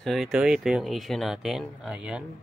So ito, ito yung issue natin. Ayan.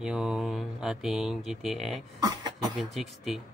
Yung ating GTX 760.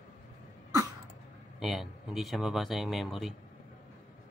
Ayan, hindi siya mabasa yung memory.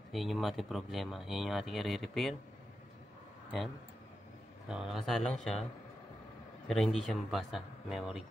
So yun yung ating problema. Yan yung ating i-repair. Ayan. So nakasalang siya. Pero hindi siya mabasa memory.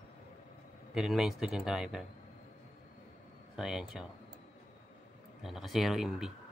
Hindi rin ma-install yung driver. So ayan siya. Naka 0 MB.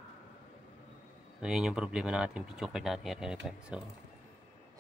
So, yun yung problema ng ating video card natin i-repair. So,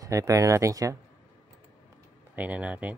repair na natin siya. Patay na natin.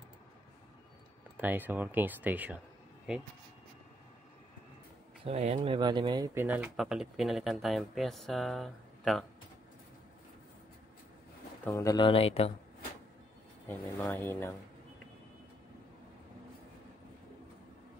Tayo sa working station. Okay? So, ayan. May bali may pinal papalit, pinalitan tayong pyesa. Ito. Itong dalawa na ito. Ayan, may mga hinang.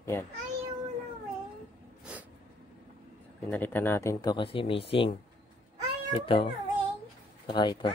Ayan. Pinalitan natin to kasi missing ito. Saka ito.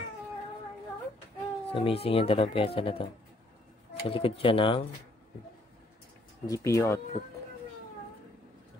So yung dalawang pyesa na to. Sa likod siya ng GPU output.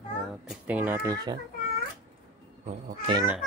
So, testing natin siya. Oh, okay na.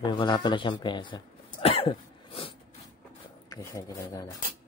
Pero wala pala siyang pyesa pyesa hindi na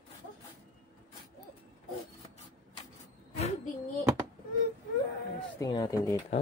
testing natin dito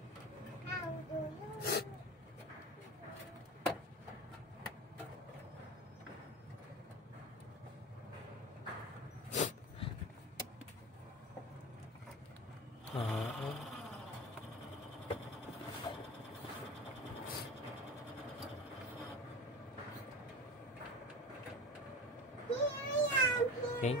Okay.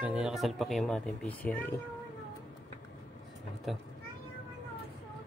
So, hindi nakasalpak yung ating PCIe. So, ito.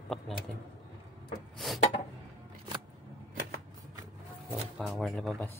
Pack natin. Yung power lababas.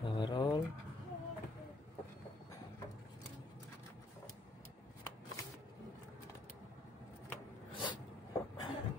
Overall.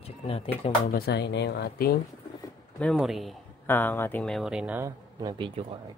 Check natin kung babasahin na yung ating memory. Ah, ang ating memory na na video card.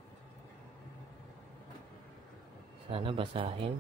Sana basahin.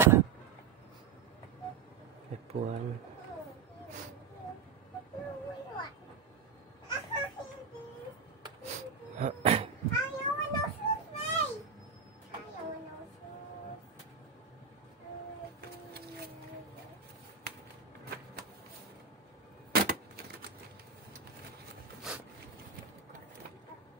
F1.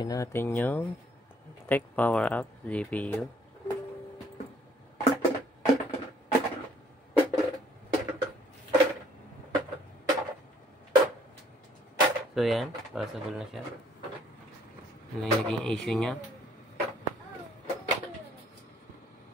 Sabi natin yung Tech Power Up GPU. So yan, passable na siya. Ano yung naging issue niya?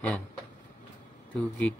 Yan. 2 gig.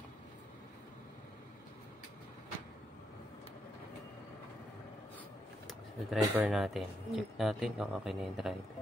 So driver natin. Check natin kung okay na yung driver.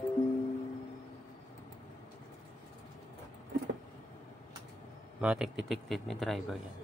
Matic detected may driver yan.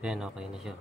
So yan okay na siya.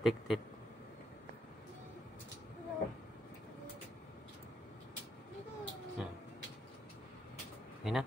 Detected. Yan. Okay na.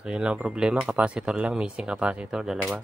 So yun lang ang problema. Capacitor lang. Missing capacitor. Dalawa.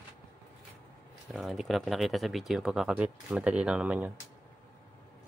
So, hindi ko na pinakita sa video yung pagkakabit. Madali lang naman yun.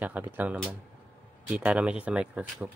Kakabit lang naman. Kita naman siya sa microscope.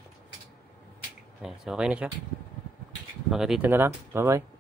Ayan, so okay na siya. Hanggang dito na lang. Bye-bye.